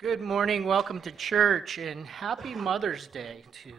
Good morning, welcome to church, and happy Mother's Day to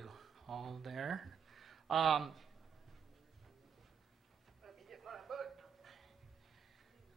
all there. Um,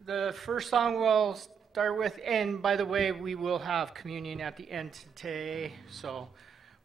the first song we'll start with, and by the way, we will have communion at the end today, so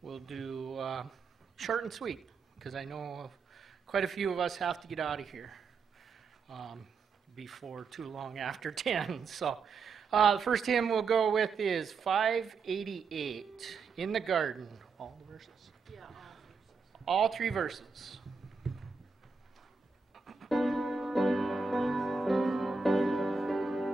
we'll do uh, short and sweet, because I know quite a few of us have to get out of here um, before too long after 10. So, uh, the first hymn we'll go with is 588 in the garden. All the verses? Yeah, All three verses.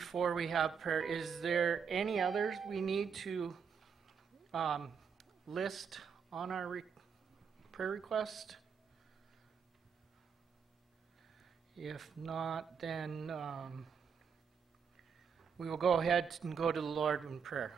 Before we have prayer, is there any others we need to um, list on our re- prayer request? If not, then um, we will go ahead and go to the Lord in prayer.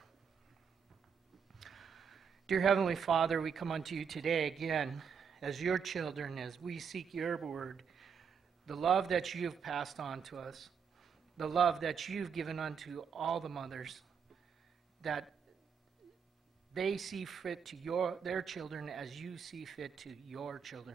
Dear Heavenly Father, we come unto you today again as your children, as we seek your word the love that you have passed on to us, the love that you've given unto all the mothers, that they see fit to your, their children as you see fit to your children.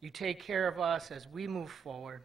You take care of us as we move forward,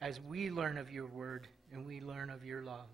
as we learn of your word and we learn of your love.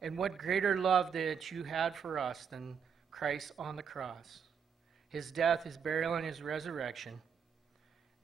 And what greater love that you had for us than Christ on the cross, his death, his burial, and his resurrection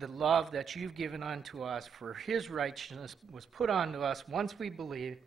the love that you've given unto us for his righteousness was put onto us once we believe,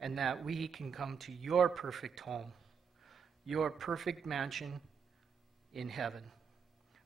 and that we can come to your perfect home, your perfect mansion in heaven.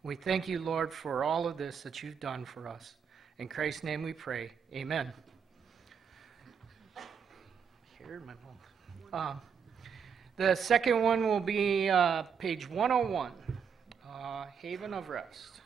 We thank you, Lord, for all of this that you've done for us. In Christ's name we pray. Amen. Here, my mom. Um, the second one will be uh, page 101, uh, Haven of Rest.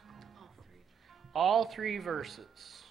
All three. Verses.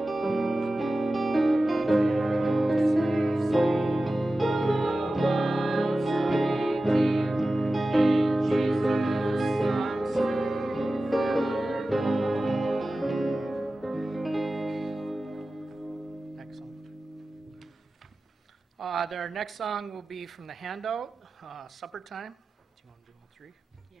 Next song will be from the handout, uh, Supper Time. Do you want to do all three? Yeah.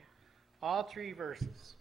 All three verses.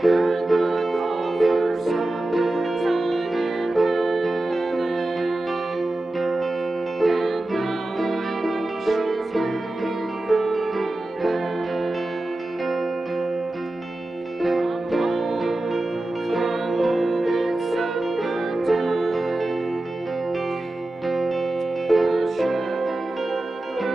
She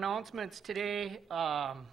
announcements today, um,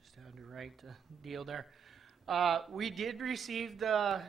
just had to write the deal there. Uh, we did receive the,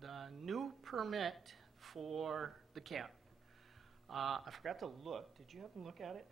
the new permit for the camp. Uh, I forgot to look. Did you happen to look at it?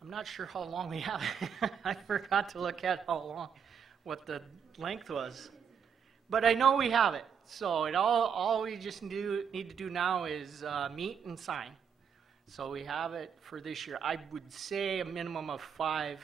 I'm not sure how long we have. I forgot to look at how long, what the length was. But I know we have it. So it all, all we just do, need to do now is uh, meet and sign. So we have it for this year. I would say a minimum of five.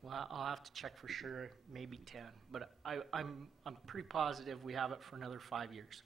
Well, I'll have to check for sure, maybe 10. But I, I'm, I'm pretty positive we have it for another five years.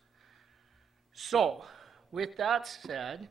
So, with that said,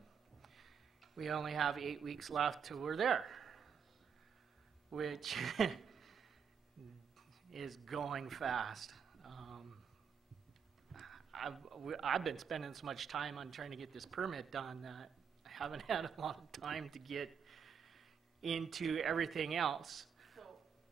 we only have eight weeks left till we're there, which is going fast. Um, I've, I've been spending so much time on trying to get this permit done that I haven't had a lot of time to get into everything else. So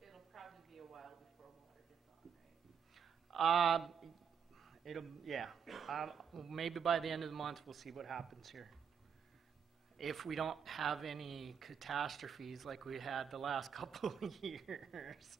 it'll probably be a while before water gets on, right? Um, it'll, yeah, um, maybe by the end of the month, we'll see what happens here. If we don't have any catastrophes like we had the last couple of years.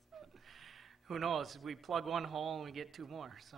Who knows, we plug one hole and we get two more, so.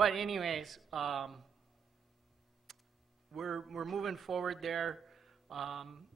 But anyways, um, we're, we're moving forward there. Um,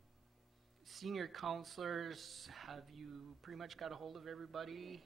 senior counselors, have you pretty much got a hold of everybody?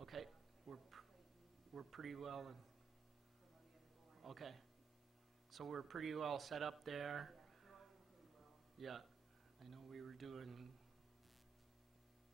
Okay, we're, we're pretty well in. Okay, so we're pretty well set up there. Yeah, I know we were doing,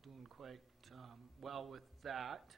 doing quite, um, well with that.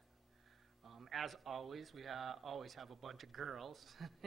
Um, as always, we always have a bunch of girls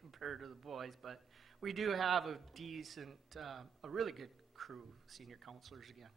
compared to the boys, but we do have a decent, uh, a really good crew of senior counselors again.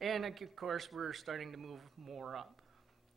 And of course, we're starting to move more up.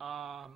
Um,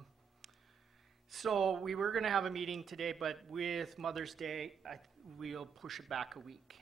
so we were going to have a meeting today, but with Mother's Day, I, we'll push it back a week.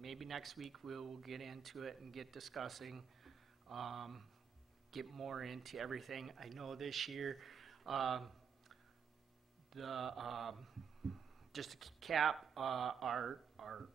Maybe next week we'll get into it and get discussing, um, get more into everything. I know this year, um, the um, just to cap uh, our our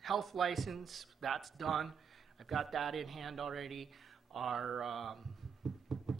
health license. That's done. I've got that in hand already. Our um,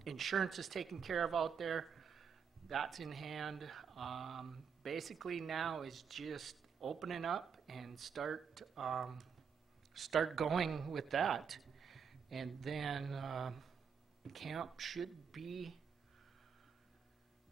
insurance is taken care of out there. That's in hand. Um, basically, now is just opening up and start um, start going with that, and then uh, camp should be.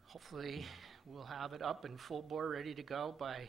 Hopefully, we'll have it up and full bore, ready to go by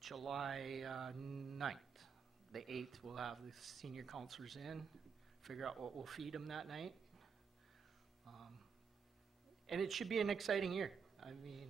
July uh, 9th. The 8th, we'll have the senior counselors in, figure out what we'll feed them that night. Um, and it should be an exciting year. I mean,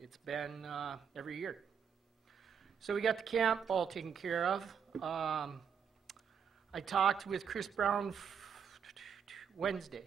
it's been uh, every year. So we got the camp all taken care of. Um, I talked with Chris Brown Wednesday,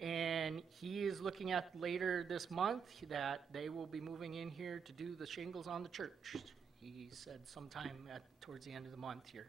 and he is looking at later this month that they will be moving in here to do the shingles on the church. He said sometime at, towards the end of the month here.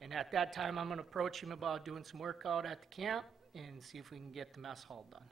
And at that time, I'm going to approach him about doing some work out at the camp and see if we can get the mess hall done.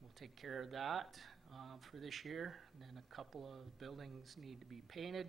We'll take care of that uh, for this year. And then a couple of buildings need to be painted.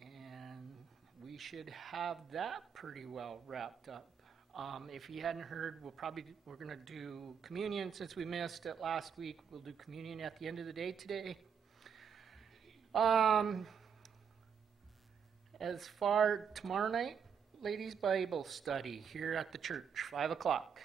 And we should have that pretty well wrapped up. Um, if you hadn't heard, we'll probably, we're gonna do communion since we missed it last week. We'll do communion at the end of the day today. Um, as far tomorrow night, ladies' Bible study here at the church, five o'clock.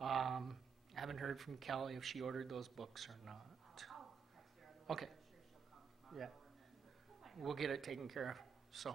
Um, haven't heard from Kelly if she ordered those books or not. Okay. Yeah. We'll get it taken care of. So.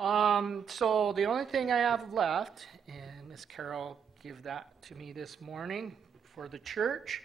Um, so the only thing I have left, and Miss Carol gave that to me this morning for the church,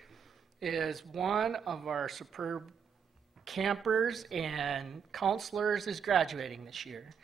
is one of our superb campers and counselors is graduating this year.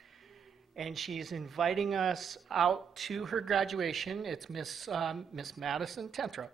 And she's inviting us out to her graduation. It's Miss um, Miss Madison Tentrup,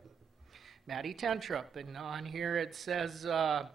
Maddie Tentrup, and on here it says. Uh,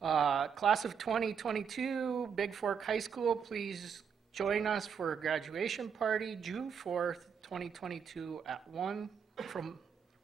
uh, class of 2022, Bigfork High School, please join us for a graduation party, June 4th, 2022, at 1, from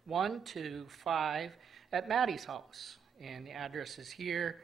1 to 5 at Maddie's house. And the address is here.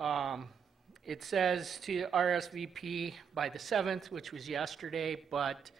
Um, it says to RSVP by the 7th, which was yesterday, but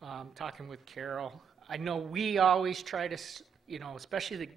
um, talking with Carol, I know we always try to, you know, especially the,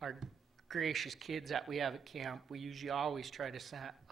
our gracious kids that we have at camp, we usually always try to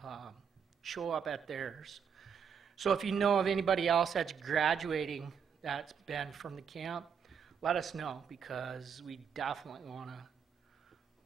um, show up at theirs. So if you know of anybody else that's graduating that's been from the camp, let us know because we definitely want to,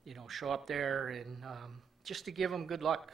you know, show up there and um, just to give them good luck.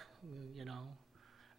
You know,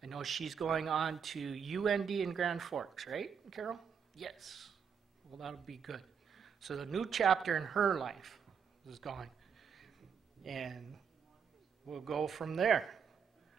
I know she's going on to UND in Grand Forks, right, Carol? Yes. Well, that'll be good. So the new chapter in her life is going and we'll go from there.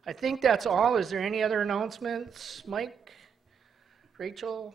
I think that's all. Is there any other announcements? Mike, Rachel,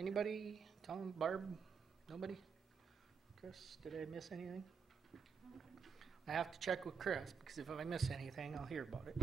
anybody? Tom, Barb, nobody? Chris, did I miss anything? I have to check with Chris because if I miss anything, I'll hear about it.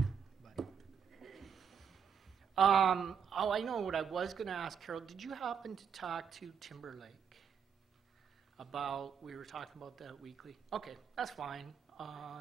But- Um, oh, I know what I was going to ask Carol. Did you happen to talk to Timberlake about? We were talking about that weekly. Okay, that's fine. Uh,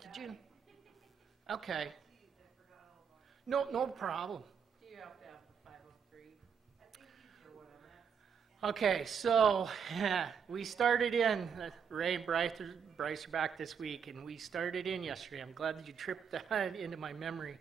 did you? Okay. No, no problem. Okay, so we started in, uh, Ray and Bryce, Bryce are back this week, and we started in yesterday. I'm glad that you tripped that into my memory.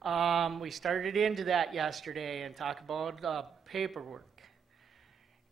Um, we started into that yesterday and talked about uh, paperwork.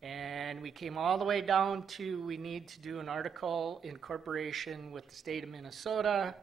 And we came all the way down to we need to do an article in corporation with the state of Minnesota,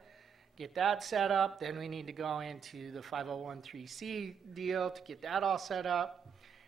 get that set up. Then we need to go into the 5013C deal to get that all set up.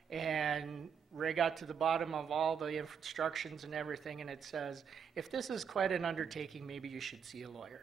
And Ray got to the bottom of all the instructions and everything, and it says, if this is quite an undertaking, maybe you should see a lawyer.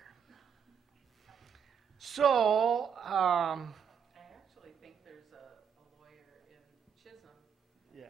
So, um, I actually think there's a, a lawyer in Chisholm yeah,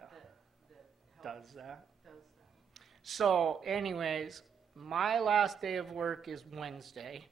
that, that does that. does that. So, anyways, my last day of work is Wednesday.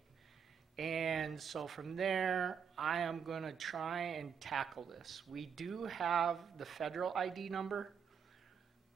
And so from there, I am going to try and tackle this. We do have the federal ID number,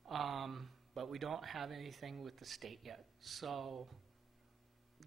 um, but we don't have anything with the state yet. So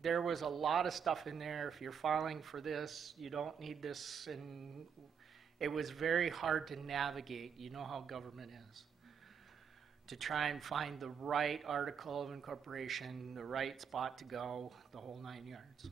there was a lot of stuff in there. If you're filing for this, you don't need this. And it was very hard to navigate. You know how government is to try and find the right article of incorporation, the right spot to go, the whole nine yards.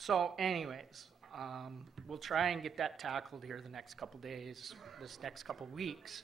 So, anyways, um, we'll try and get that tackled here the next couple days, this next couple weeks.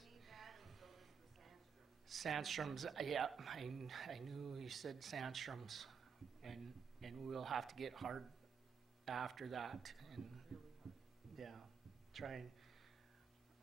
Sandstroms, yeah, I, I knew you said Sandstroms, and and we'll have to get hard after that, and yeah, try and.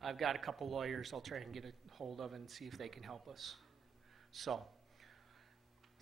I've got a couple lawyers I'll try and get a hold of and see if they can help us. So,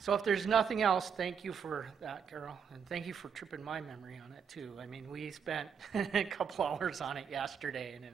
so if there's nothing else, thank you for that, Carol, and thank you for tripping my memory on it too. I mean, we spent a couple hours on it yesterday, and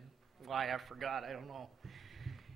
why I forgot, I don't know.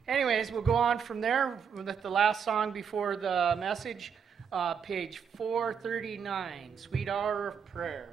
Anyways, we'll go on from there with the last song before the message, uh, page 439, "Sweet Hour of Prayer."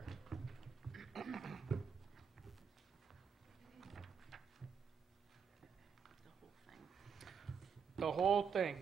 The whole thing.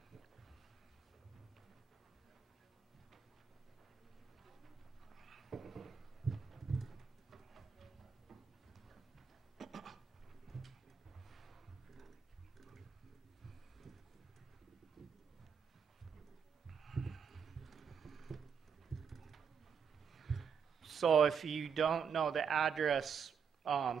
So if you don't know the address um,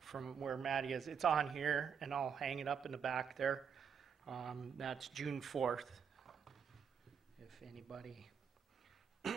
from where Maddie is, it's on here, and I'll hang it up in the back there. Um, That's June 4th, if anybody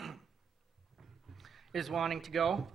is wanting to go.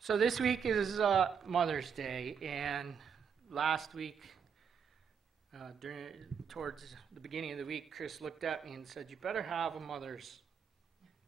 So this week is uh, Mother's Day, and last week, uh, during towards the beginning of the week, Chris looked at me and said, "You better have a Mother's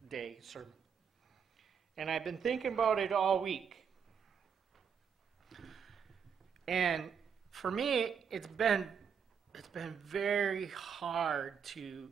Day sermon." And I've been thinking about it all week. And for me, it's been it's been very hard to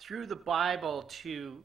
through the Bible to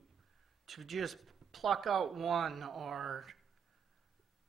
to just pluck out one or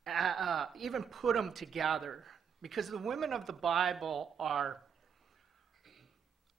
uh, uh, even put them together because the women of the Bible are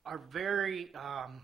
are very um,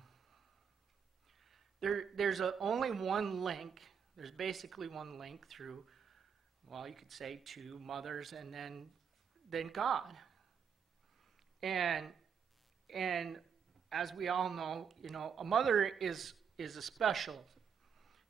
there. There's a, only one link. There's basically one link through. Well, you could say two mothers and then then God. And and as we all know, you know, a mother is is a special,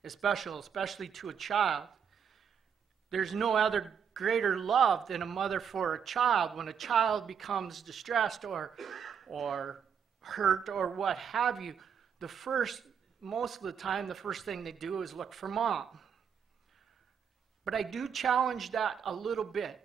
is special, especially to a child. There's no other greater love than a mother for a child. When a child becomes distressed or or hurt or what have you, the first most of the time the first thing they do is look for mom. But I do challenge that a little bit.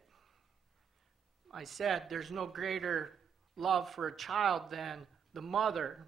I said there's no greater love for a child than the mother,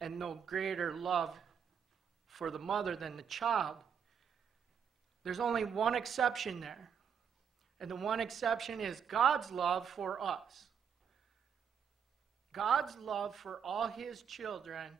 and no greater love for the mother than the child. There's only one exception there. And the one exception is God's love for us. God's love for all his children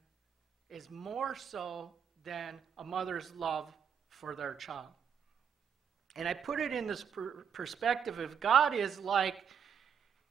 is more so than a mother's love for their child. And I put it in this per- perspective if God is like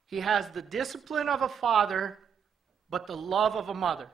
he has the discipline of a father, but the love of a mother.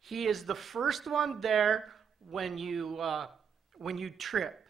He is the first one there when you, uh, when you trip.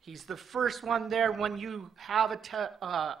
He's the first one there when you have a, te- uh,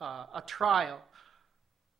uh, a trial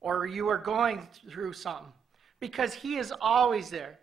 or you are going through something. Because He is always there.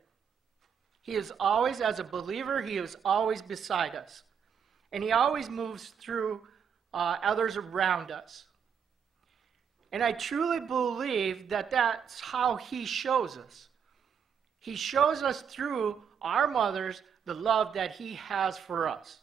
He is always, as a believer, He is always beside us. And He always moves through uh, others around us. And I truly believe that that's how He shows us. He shows us through our mothers the love that He has for us.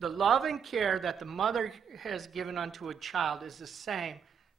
The love and care that the mother has given unto a child is the same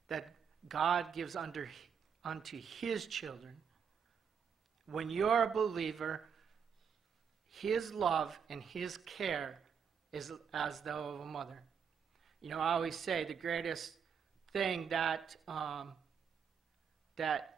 that God gives under, unto His children. When you're a believer, His love and His care is as though of a mother. You know, I always say the greatest thing that um, that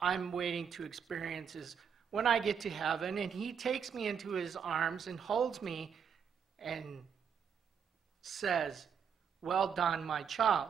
I'm waiting to experience is when I get to heaven and He takes me into His arms and holds me and says, "Well done, my child."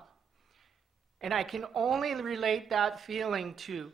And I can only relate that feeling to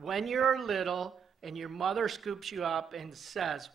when you're little and your mother scoops you up and says,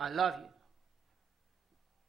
I love you.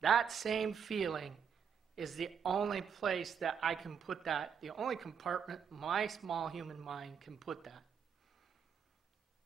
That same feeling is the only place that I can put that, the only compartment my small human mind can put that.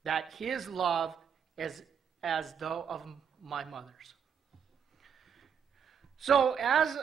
That his love is as though of my mother's. So as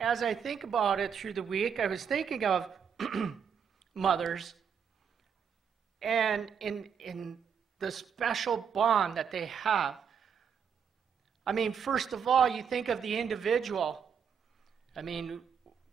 as I think about it through the week, I was thinking of mothers and in in the special bond that they have I mean, first of all, you think of the individual. I mean,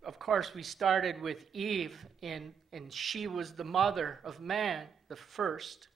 of course, we started with Eve, and, and she was the mother of man, the first.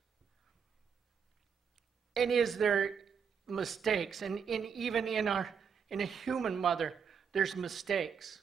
And is there mistakes? And in, even in, our, in a human mother, there's mistakes.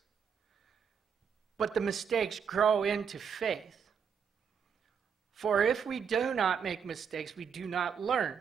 But the mistakes grow into faith. For if we do not make mistakes, we do not learn.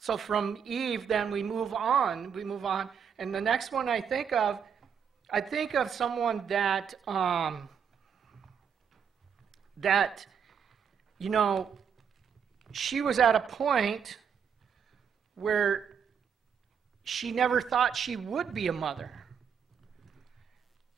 So from Eve, then we move on. We move on. And the next one I think of, I think of someone that, um, that, you know, she was at a point where she never thought she would be a mother.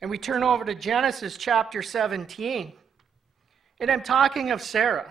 And we turn over to Genesis chapter 17. And I'm talking of Sarah.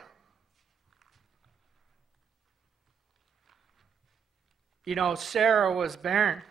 You know, Sarah was barren.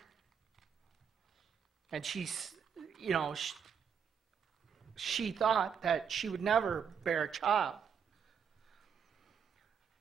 And she's, you know, she, she thought that she would never bear a child.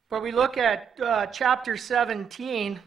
But we look at uh, chapter 17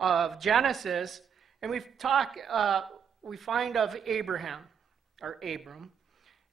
of Genesis, and we talk, uh, we find of Abraham, or Abram,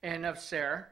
and of Sarah.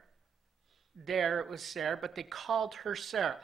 There it was Sarai, but they called her Sarah.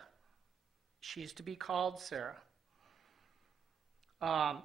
She's to be called Sarah. Um,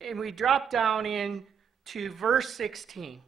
and we drop down in to verse 16.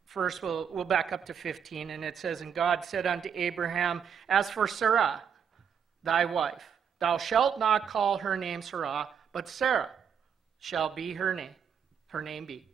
First, we'll, we'll back up to 15, and it says, And God said unto Abraham, As for Sarai, thy wife, thou shalt not call her name Sarai, but Sarah shall be her name, her name be.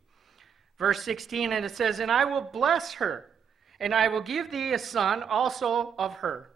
Verse 16, and it says, And I will bless her, and I will give thee a son also of her.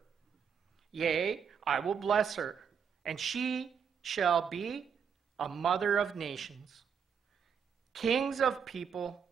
Yea, I will bless her, and she shall be a mother of nations. Kings of people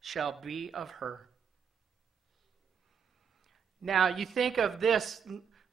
shall be of her. Now, you think of this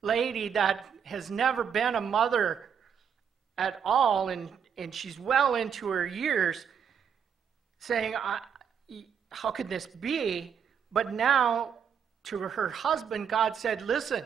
lady that has never been a mother at all, and, and she's well into her years, saying, How could this be? But now, to her husband, God said, Listen,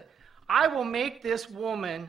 I will make this woman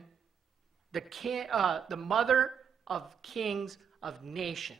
the, king, uh, the mother of kings of nations.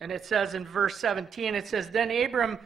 And it says in verse 17, it says, Then Abram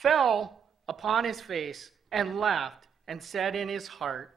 fell upon his face and laughed and said in his heart,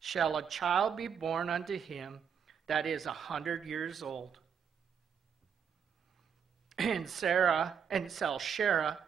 Shall a child be born unto him that is a hundred years old? And Sarah, and shall Sarah,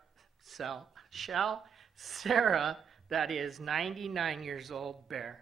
shall, Sarah, that is 99 years old, bear?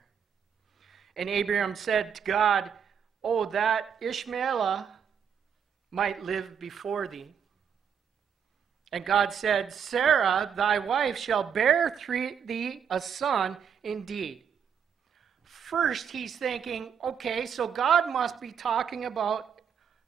And Abraham said to God, Oh, that Ishmael might live before thee. And God said, Sarah, thy wife, shall bear thee a son indeed. First, he's thinking, okay, so God must be talking about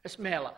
Ishmael.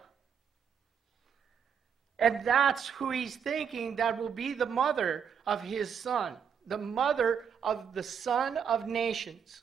And that's who he's thinking that will be the mother of his son, the mother of the son of nations,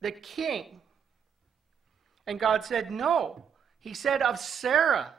the king. And God said, no. He said, Of Sarah,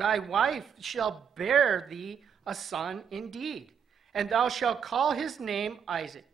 thy wife shall bear thee a son indeed, and thou shalt call his name Isaac.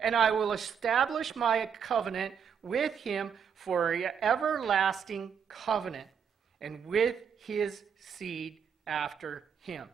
And I will establish my covenant with him for an everlasting covenant, and with his seed after him.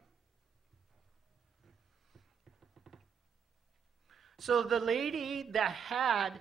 So the lady that had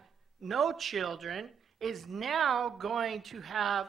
no children is now going to have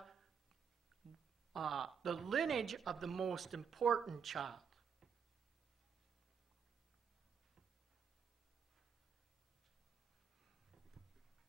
uh, the lineage of the most important child.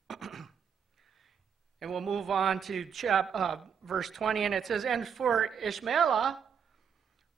and we'll move on to chap, uh, verse 20, and it says, And for Ishmael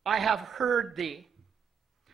I have heard thee.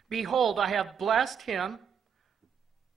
Behold, I have blessed him,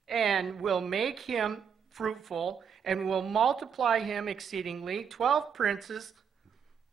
and will make him fruitful, and will multiply him exceedingly. Twelve princes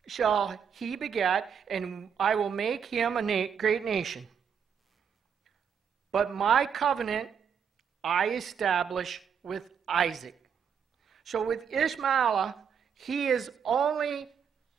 shall he beget, and I will make him a na- great nation. But my covenant I establish with Isaac. So with Ishmael, he is only,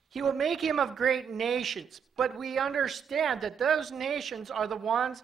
he will make him of great nations. But we understand that those nations are the ones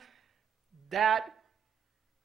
that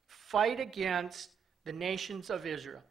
fight against the nations of Israel.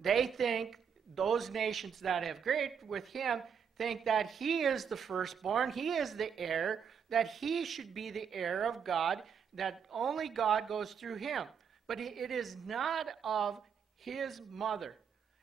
They think, those nations that have great with him think that he is the firstborn, he is the heir, that he should be the heir of God, that only God goes through him. But it is not of his mother,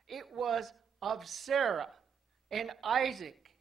it was of Sarah and Isaac.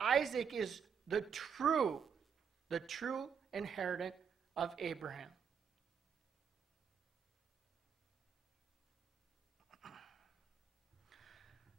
Isaac is the true, the true inheritant of Abraham.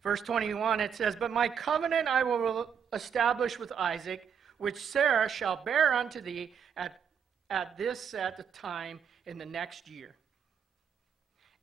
Verse 21, it says, But my covenant I will establish with Isaac, which Sarah shall bear unto thee at, at this set time in the next year.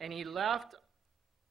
And he left,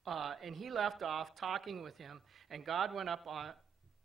uh, and he left off talking with him, and God went up on,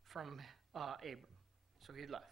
from uh, Abram. So he left.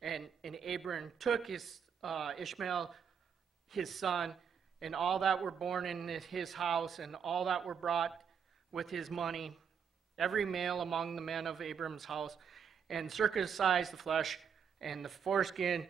And, and Abram took his uh, Ishmael, his son, and all that were born in his house, and all that were brought with his money, every male among the men of Abram's house, and circumcised the flesh and the foreskin,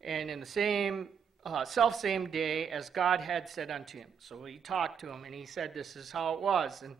and in the same uh, self same day as God had said unto him. So he talked to him, and he said, "This is how it was." And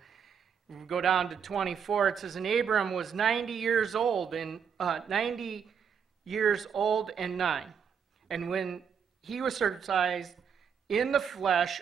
we go down to 24. It says, "And Abram was 90 years old, and uh, 90 years old and nine, and when he was circumcised in the flesh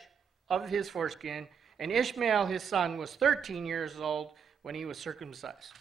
of his foreskin, and Ishmael his son was 13 years old when he was circumcised."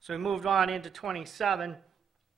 So we moved on into 27,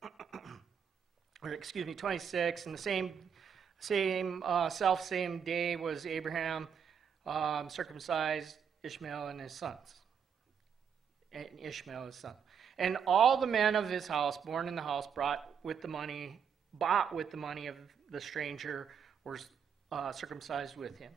or excuse me, 26, and the same same uh, self same day was Abraham um, circumcised Ishmael and his sons. And Ishmael his son. And all the men of his house, born in the house, brought with the money, bought with the money of the stranger, were uh, circumcised with him.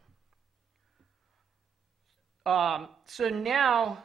Um, so now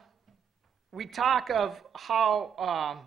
we talk of how um,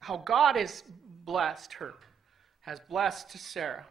how God has blessed her has blessed Sarah.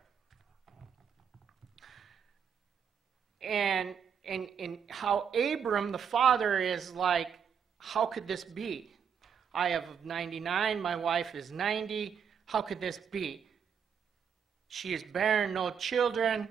And, and, and how Abram, the father, is like, how could this be? I have 99, my wife is 90. How could this be? She is barren, no children.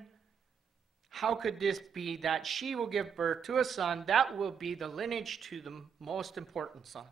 How could this be that she will give birth to a son that will be the lineage to the most important son?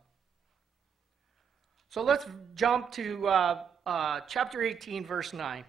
So let's jump to uh, uh, chapter 18, verse 9.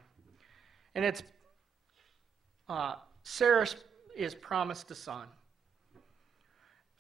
And it's uh, Sarah is promised a son.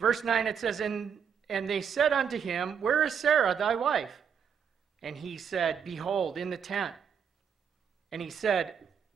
Verse 9 it says, and, and they said unto him, Where is Sarah, thy wife? And he said, Behold, in the tent. And he said,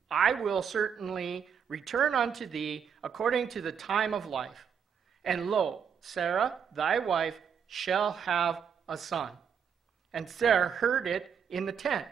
I will certainly return unto thee according to the time of life. And lo, Sarah, thy wife, shall have a son. And Sarah heard it in the tent.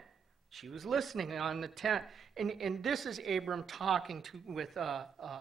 She was listening on the tent. And, and this is Abram talking to, with, uh, uh,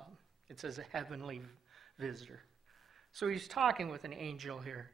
it says, a heavenly visitor. So he's talking with an angel here.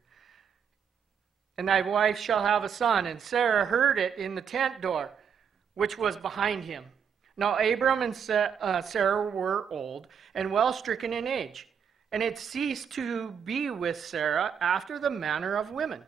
And thy wife shall have a son. And Sarah heard it in the tent door, which was behind him. Now Abram and uh, Sarah were old and well stricken in age, and it ceased to be with Sarah after the manner of women.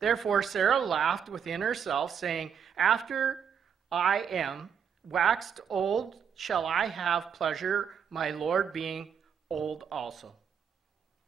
Therefore Sarah laughed within herself, saying, After I am waxed old, shall I have pleasure, my Lord being old also.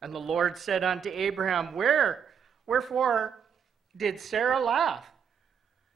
And the Lord said unto Abraham, Where, wherefore did Sarah laugh?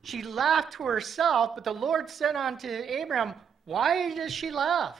She laughed to herself, but the Lord said unto Abraham, Why does she laugh?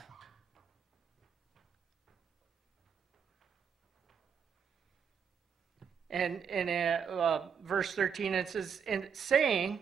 And in uh, uh, verse 13, it says, and saying,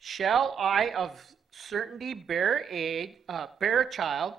Shall I of certainty bear a, uh, bear a child,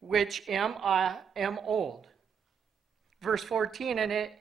which am I am old? Verse 14, and it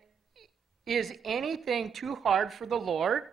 is anything too hard for the Lord?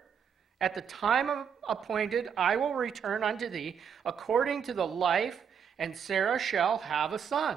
At the time appointed, I will return unto thee according to the life, and Sarah shall have a son.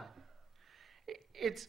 It's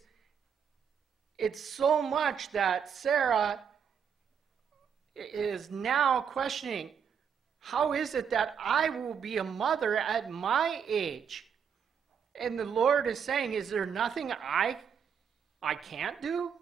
it's so much that Sarah is now questioning how is it that I will be a mother at my age? And the Lord is saying, Is there nothing I, I can't do?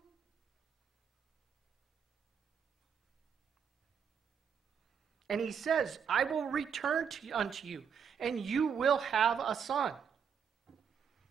And he says, I will return to, unto you, and you will have a son.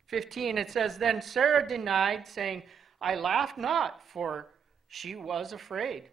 15, it says, Then Sarah denied, saying, I laughed not, for she was afraid.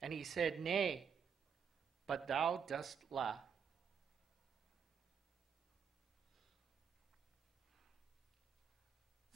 And he said, Nay, but thou dost laugh.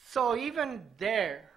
So even there,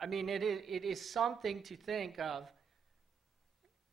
I mean, it is, it is something to think of.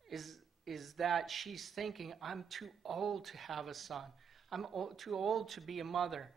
Is is that she's thinking, I'm too old to have a son. I'm too old to be a mother.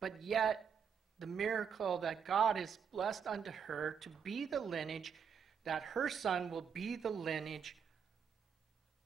But yet, the miracle that God has blessed unto her to be the lineage, that her son will be the lineage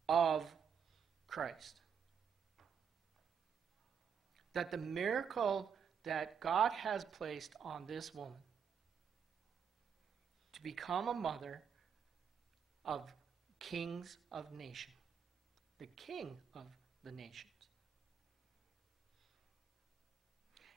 of Christ. That the miracle that God has placed on this woman to become a mother of kings of nation the king of the nations.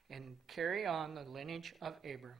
And carry on the lineage of Abram,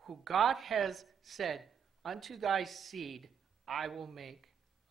who God has said, Unto thy seed I will make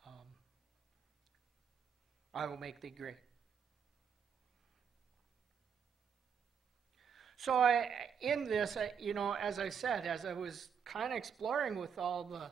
um, I will make thee great. So I, in this, I, you know, as I said, as I was kind of exploring with all the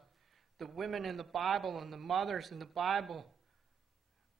the women in the Bible and the mothers in the Bible,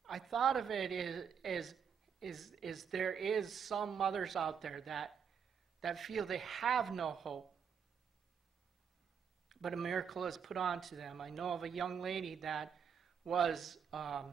I thought of it as, as, as, as there is some mothers out there that, that feel they have no hope. But a miracle is put onto them. I know of a young lady that was, um,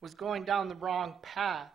was going down the wrong path,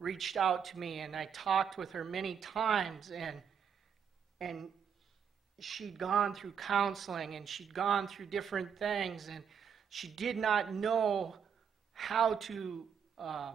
reached out to me, and I talked with her many times, and, and she'd gone through counseling and she'd gone through different things and she did not know how to um,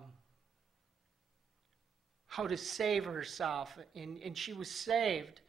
how to save herself. And, and she was saved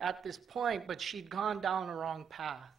at this point but she'd gone down the wrong path.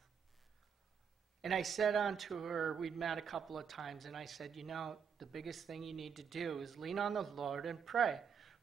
And i said unto her we'd met a couple of times and i said you know the biggest thing you need to do is lean on the lord and pray.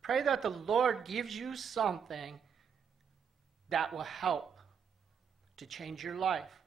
Pray that the lord gives you something that will help to change your life.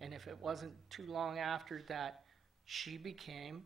And if it wasn't too long after that, she became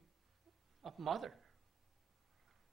a mother.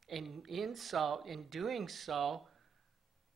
And in so, in doing so,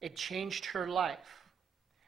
it changed her life.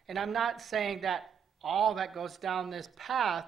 And I'm not saying that all that goes down this path,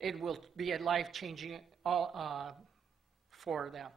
it will be a life changing uh, for them.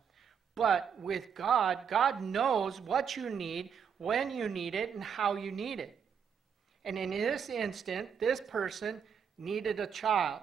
But with God, God knows what you need, when you need it, and how you need it. And in this instant, this person needed a child.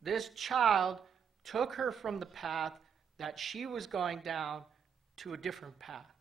This child took her from the path that she was going down to a different path.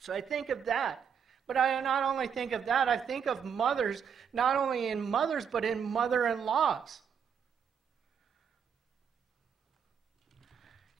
So I think of that. But I not only think of that, I think of mothers, not only in mothers, but in mother in laws.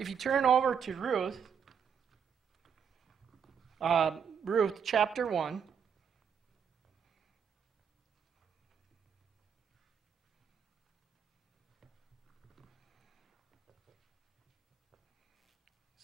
If you turn over to Ruth, uh, Ruth chapter 1.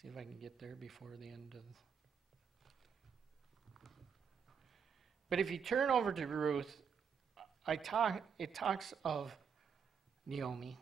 See if I can get there before the end of. But if you turn over to Ruth, I talk, it talks of Naomi.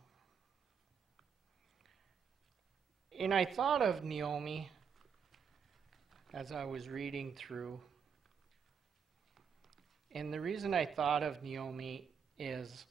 And I thought of Naomi as I was reading through. And the reason I thought of Naomi is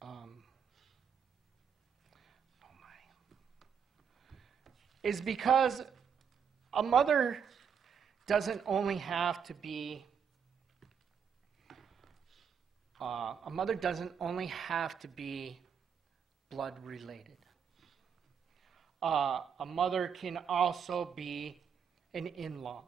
um, oh my, is because a mother doesn't only have to be uh, a mother doesn't only have to be blood related uh, a mother can also be an in law,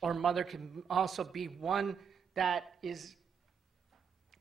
or mother can also be one that is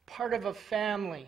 part of a family,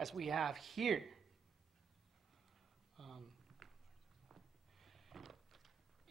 as we have here. Um,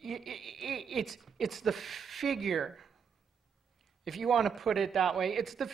it, it, it's, it's the figure, if you want to put it that way, it's the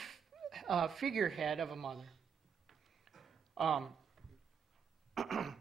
uh, figurehead of a mother. Um,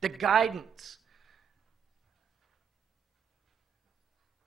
the guidance.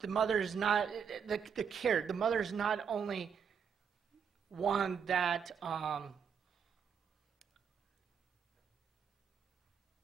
The mother is not, the, the care, the mother is not only one that, um,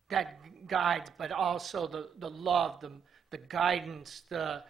that guides, but also the, the love, the, the guidance, the,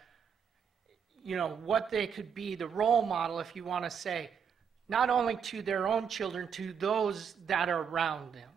you know, what they could be, the role model, if you want to say, not only to their own children, to those that are around them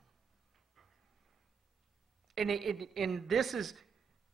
and, it, and this is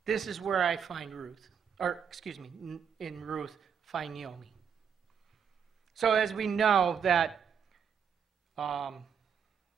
this is where I find Ruth, or excuse me, in Ruth find Naomi. So as we know that um,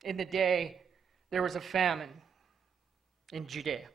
in the day there was a famine in Judea,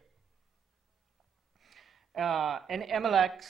uh, and Elimelech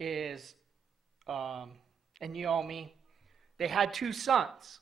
is um, and Naomi, they had two sons,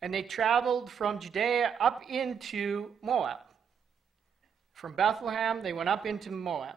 and they traveled from Judea up into Moab From Bethlehem, they went up into Moab.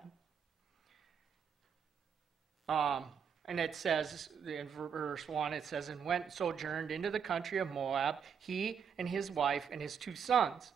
Um, and it says in verse 1, it says, And went sojourned into the country of Moab, he and his wife and his two sons.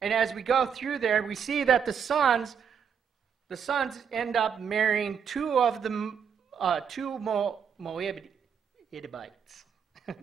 And as we go through there, we see that the sons, the sons end up marrying two of the uh, two Mo- Moabites.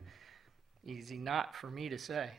Easy not for me to say.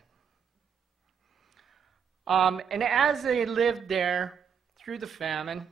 Um, and as they lived there through the famine,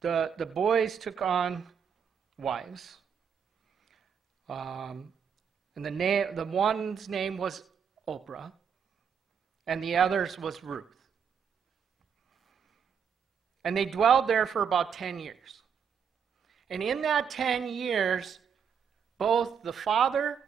the, the boys took on wives. Um, and the, name, the one's name was Orpah, and the other's was Ruth. And they dwelled there for about 10 years. And in that 10 years, both the father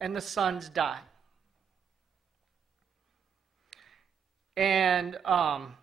and the sons died. And um,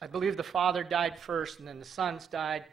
I believe the father died first, and then the sons died,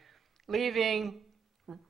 leaving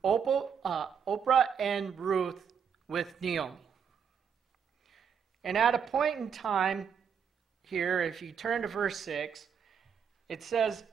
Orpah, uh, Orpah and Ruth with Naomi. And at a point in time here, if you turn to verse 6, it says,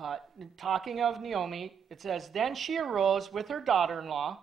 uh, talking of Naomi, it says, Then she arose with her daughter in law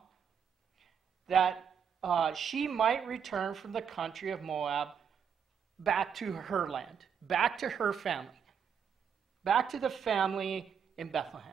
that uh, she might return from the country of Moab back to her land, back to her family, back to the family in Bethlehem.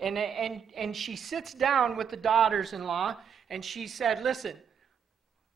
And, and, and she sits down with the daughters in law and she said, Listen,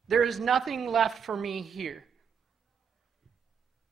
there is nothing left for me here.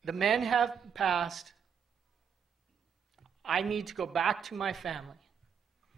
The men have passed. I need to go back to my family,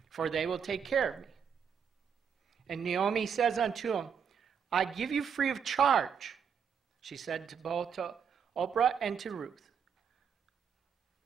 for they will take care of me. And Naomi says unto him, I give you free of charge, she said to both to Orpah and to Ruth.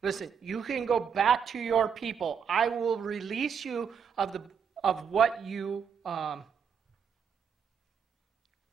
Listen, you can go back to your people. I will release you of the of what you um,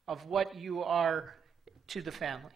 of what you are to the family.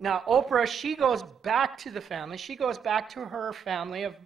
Now, Orpah, she goes back to the family. She goes back to her family of,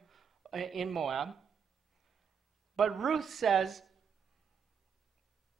uh, in Moab. But Ruth says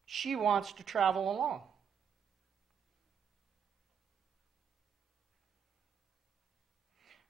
she wants to travel along.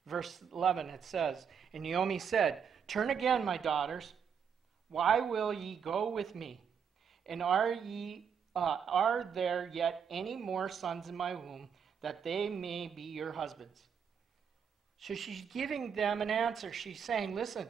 Verse 11, it says, And Naomi said, Turn again, my daughters. Why will ye go with me? And are ye uh, are there yet any more sons in my womb that they may be your husbands. So she's giving them an answer. She's saying, Listen,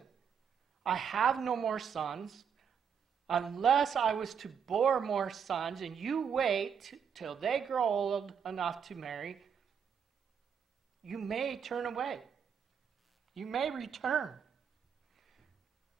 I have no more sons. Unless I was to bore more sons, and you wait till they grow old enough to marry, you may turn away. You may return.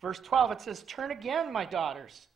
Verse 12, it says, Turn again, my daughters.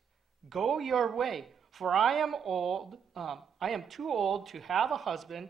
Go your way, for I am old. Um, I am too old to have a husband,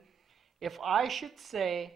if I should say,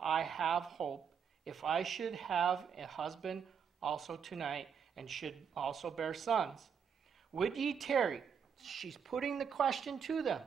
I have hope, if I should have a husband also tonight, and should also bear sons, would ye tarry? She's putting the question to them.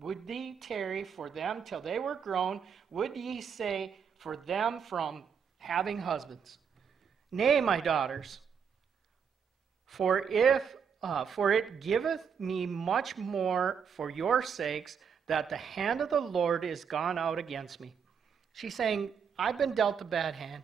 Would ye tarry for them till they were grown? Would ye say for them from having husbands? Nay, my daughters, for if uh, for it giveth me much more for your sakes that the hand of the Lord is gone out against me. She's saying, I've been dealt a bad hand.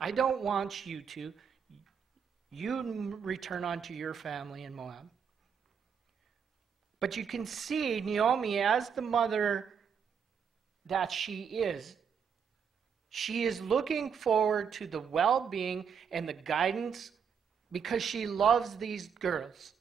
I don't want you to. You return unto your family in Moab. But you can see Naomi as the mother that she is. She is looking forward to the well being and the guidance because she loves these girls,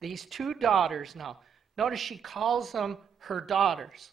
these two daughters now. Notice she calls them her daughters.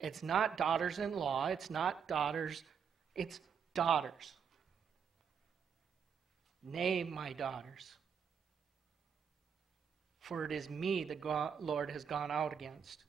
It's not daughters in law, it's not daughters, it's daughters. Nay, my daughters, for it is me the Lord has gone out against.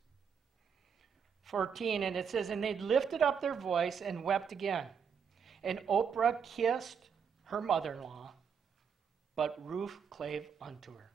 14, and it says, And they lifted up their voice and wept again. And Orpah kissed her mother in law, but Ruth clave unto her.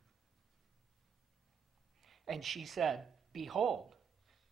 And she said, Behold,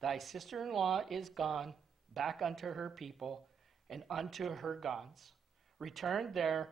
thy sister in law is gone back unto her people and unto her gods. Return there,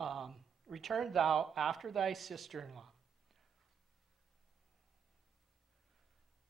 um, return thou after thy sister in law.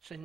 So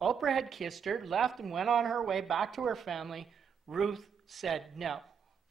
Orpah had kissed her, left, and went on her way back to her family. Ruth said, No,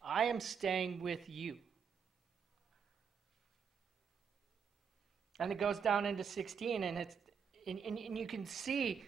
I am staying with you. And it goes down into 16, and, it's, and, and, and you can see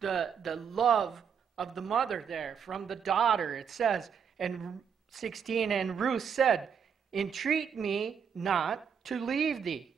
the, the love of the mother there from the daughter. It says, and 16, and Ruth said, Entreat me not to leave thee,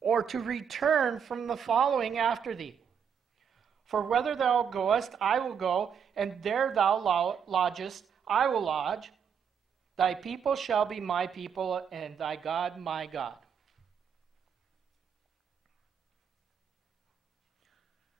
or to return from the following after thee. For whether thou goest, I will go, and there thou lodgest, I will lodge. Thy people shall be my people, and thy God my God.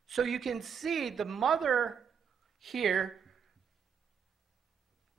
So you can see the mother here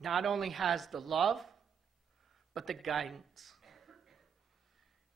not only has the love, but the guidance.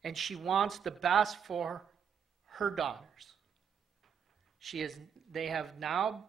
And she wants the best for her daughters. She is, they have now,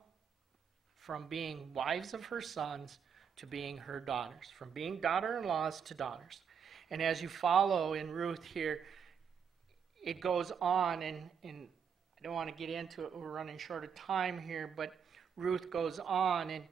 from being wives of her sons to being her daughters, from being daughter in laws to daughters. And as you follow in Ruth here, it goes on, and, and I don't want to get into it, we're running short of time here, but Ruth goes on, and,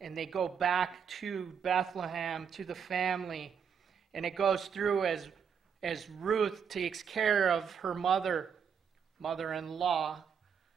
and they go back to Bethlehem, to the family, and it goes through as, as Ruth takes care of her mother, mother in law,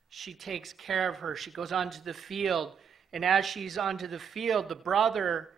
she takes care of her. She goes onto the field. And as she's onto the field, the brother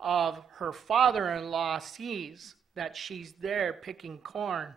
of her father in law sees that she's there picking corn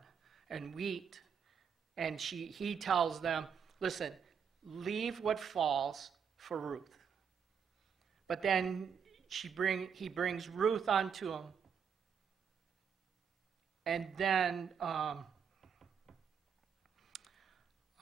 and wheat. And she, he tells them, Listen, leave what falls for Ruth. But then she bring, he brings Ruth onto him. And then um,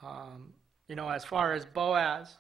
um, you know, as far as Boaz,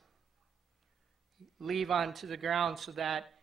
leave onto the ground so that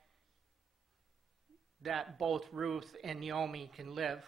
that both Ruth and Naomi can live.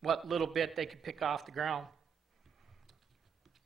What little bit they could pick off the ground.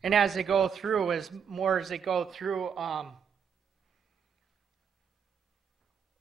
And as they go through, as more as they go through, um,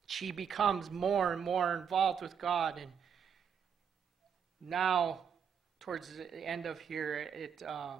she becomes more and more involved with God. And now, towards the end of here, it. Um,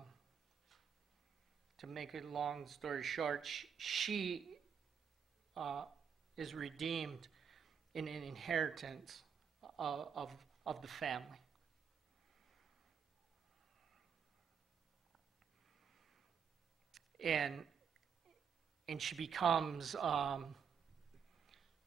to make a long story short, she uh, is redeemed in an inheritance of, of, of the family. And, and she becomes, um,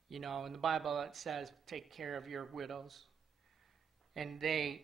you know, in the Bible it says, take care of your widows. And they,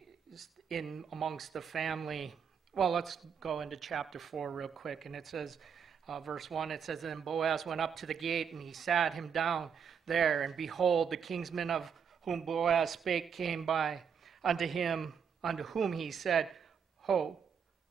in amongst the family, well, let's go into chapter 4 real quick. And it says, uh, verse 1, it says, Then Boaz went up to the gate, and he sat him down there. And behold, the kinsman of whom Boaz spake came by unto him, unto whom he said, Ho,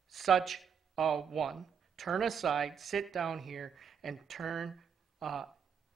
such a one, turn aside, sit down here, and turn. Uh,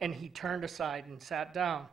and he turned aside and sat down.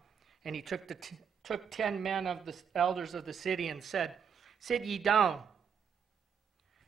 And he took, the t- took ten men of the elders of the city and said, Sit ye down.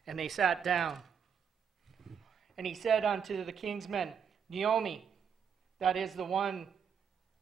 And they sat down. And he said unto the kinsman, Naomi, that is the one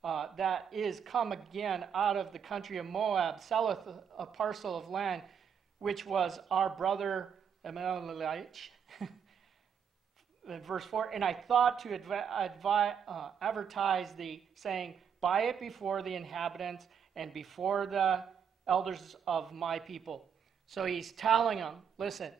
uh, that is come again out of the country of Moab, selleth a, parcel of land, which was our brother Elimelech. Verse 4 And I thought to advi- uh, advertise thee, saying, Buy it before the inhabitants and before the elders of my people. So he's telling them, Listen,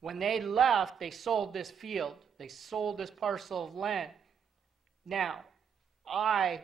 when they left, they sold this field, they sold this parcel of land. Now, I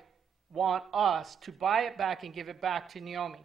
want us to buy it back and give it back to Naomi.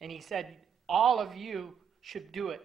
And he said, All of you should do it.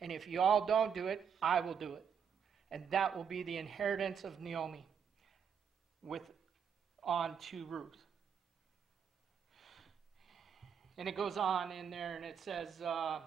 And if you all don't do it, I will do it. And that will be the inheritance of Naomi with on to Ruth. And it goes on in there and it says, uh,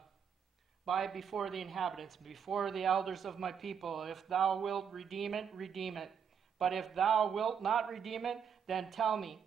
Buy before the inhabitants, before the elders of my people. If thou wilt redeem it, redeem it. But if thou wilt not redeem it, then tell me,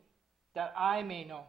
that I may know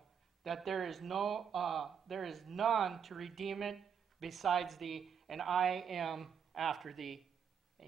that there is no, uh, there is none to redeem it besides thee, and I am after thee.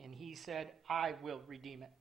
And he said, I will redeem it.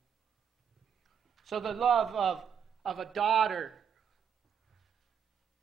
So the love of, of a daughter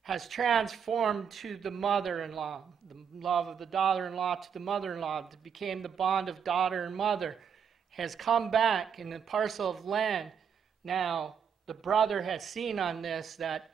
has transformed to the mother in law. The love of the daughter in law to the mother in law became the bond of daughter and mother, has come back in the parcel of land. Now, the brother has seen on this that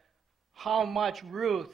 how much Ruth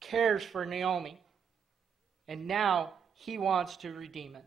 cares for Naomi. And now he wants to redeem it.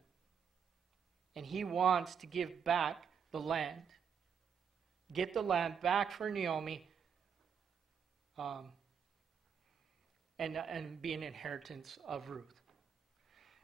And he wants to give back the land. Get the land back for Naomi um, and, and be an inheritance of Ruth.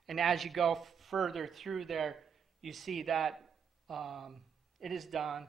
And as you go further through there, you see that um, it is done.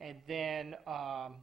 And then um,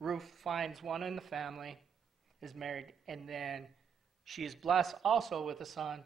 Ruth finds one in the family, is married, and then she is blessed also with a son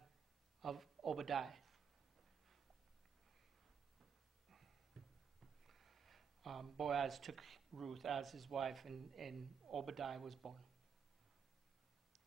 of Obadiah. Um, Boaz took Ruth as his wife, and, and Obadiah was born.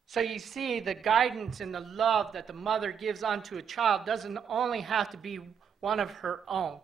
So you see, the guidance and the love that the mother gives unto a child doesn't only have to be one of her own.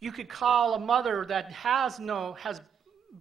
You could call a mother that has no has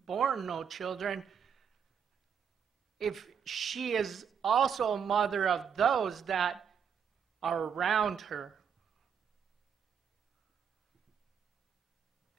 born no children if she is also a mother of those that are around her.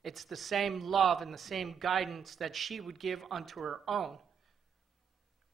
It's the same love and the same guidance that she would give unto her own.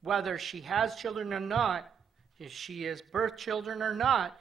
Whether she has children or not, if she has birth children or not,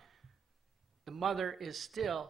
the mother is still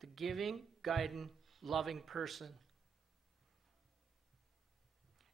the giving, guiding, loving person.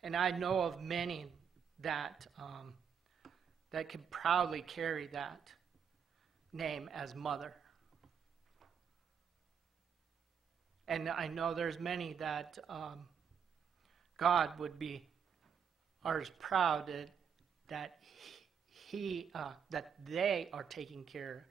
And I know of many that, um, that can proudly carry that name as mother. And I know there's many that um, God would be are as proud that, that he uh, that they are taking care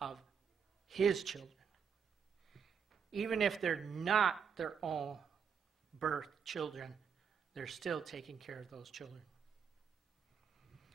of his children, even if they're not their own birth children, they're still taking care of those children.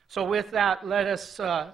So, with that, let us uh,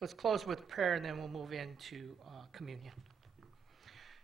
let's close with prayer, and then we'll move into uh, communion.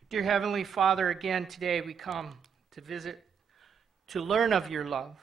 Dear Heavenly Father, again today we come to visit, to learn of your love.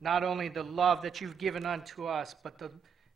Not only the love that you've given unto us, but the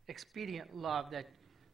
expedient love that,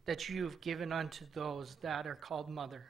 that you've given unto those that are called mother,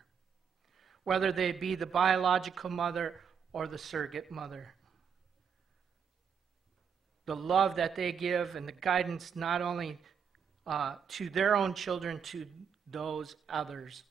whether they be the biological mother or the surrogate mother. The love that they give and the guidance not only uh, to their own children, to those others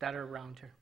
that are around her.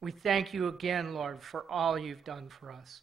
We thank you again, Lord, for all you've done for us.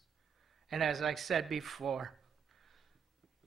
And as I said before,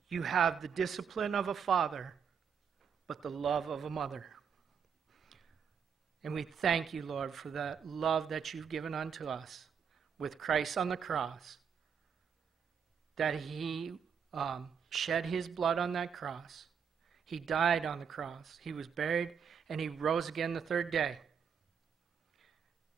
you have the discipline of a father, but the love of a mother. And we thank you, Lord, for that love that you've given unto us with Christ on the cross, that he um, shed his blood on that cross. He died on the cross. He was buried, and he rose again the third day.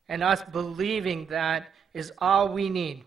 And us believing that is all we need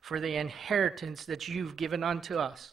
for the inheritance that you've given unto us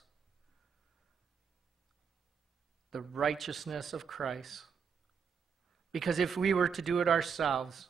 the righteousness of Christ. Because if we were to do it ourselves,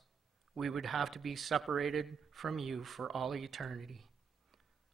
we would have to be separated from you for all eternity.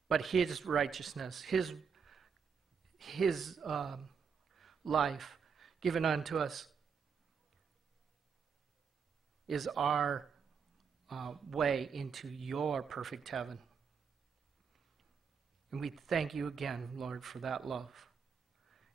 But His righteousness, His, his um, life given unto us, is our uh, way into your perfect heaven. And we thank you again, Lord, for that love.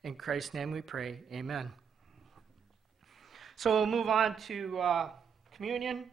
In Christ's name we pray. Amen. So we'll move on to uh, communion.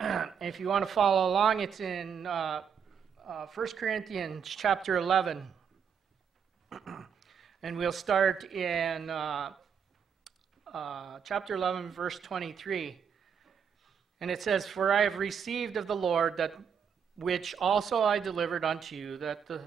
if you want to follow along, it's in uh, uh, 1 Corinthians chapter 11. and we'll start in uh, uh, chapter 11, verse 23. And it says, For I have received of the Lord that which also I delivered unto you, that the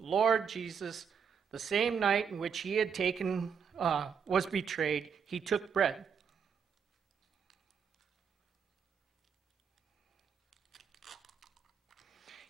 Lord Jesus, the same night in which he had taken, uh, was betrayed, he took bread.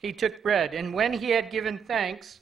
He took bread, and when he had given thanks,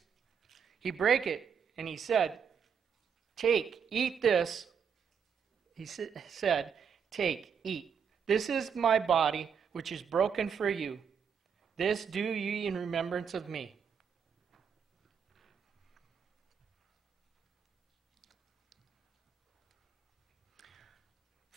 he brake it, and he said, Take, eat this. He said, Take, eat. This is my body, which is broken for you. This do ye in remembrance of me.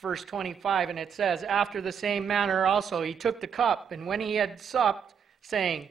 Verse 25, and it says, After the same manner also he took the cup, and when he had supped, saying,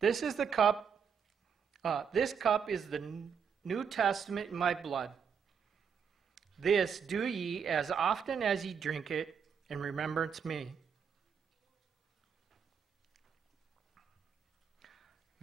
This is the cup, uh, this cup is the New Testament in my blood. This do ye as often as ye drink it in remembrance me.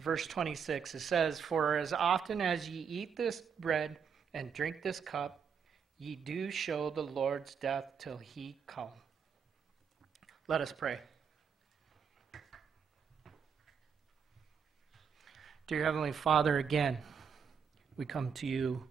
Verse 26, it says, For as often as ye eat this bread and drink this cup, ye do show the Lord's death till he come. Let us pray. Dear Heavenly Father, again, we come to you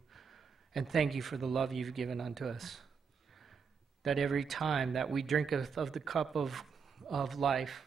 and thank you for the love you've given unto us. That every time that we drink of the cup of, of life,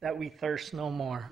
that we thirst no more.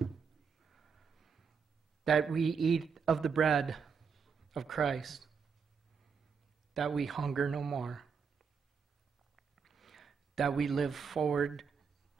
That we eat of the bread of Christ, that we hunger no more. That we live forward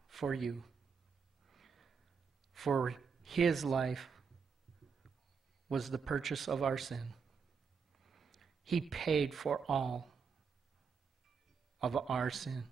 for you. For his life was the purchase of our sin. He paid for all of our sin.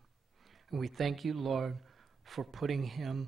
And we thank you, Lord, for putting him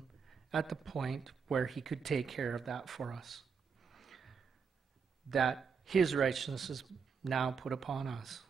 at the point where he could take care of that for us. That his righteousness is now put upon us.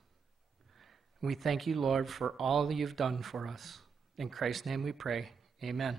We thank you, Lord, for all that you've done for us. In Christ's name we pray. Amen.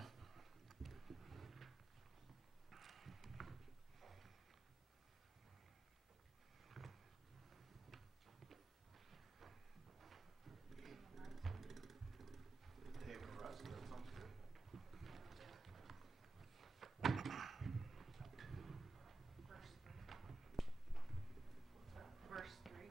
Verse three.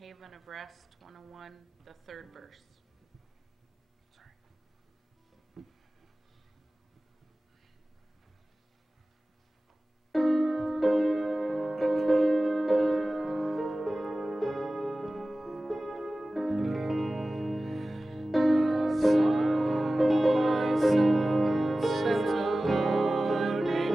Haven of Rest, one oh one, the third verse.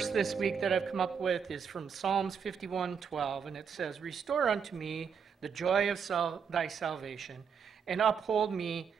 Verse this week that I've come up with is from Psalms 51:12, and it says, "Restore unto me the joy of sal- thy salvation, and uphold me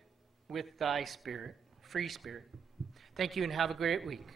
with thy spirit, free spirit." Thank you, and have a great week.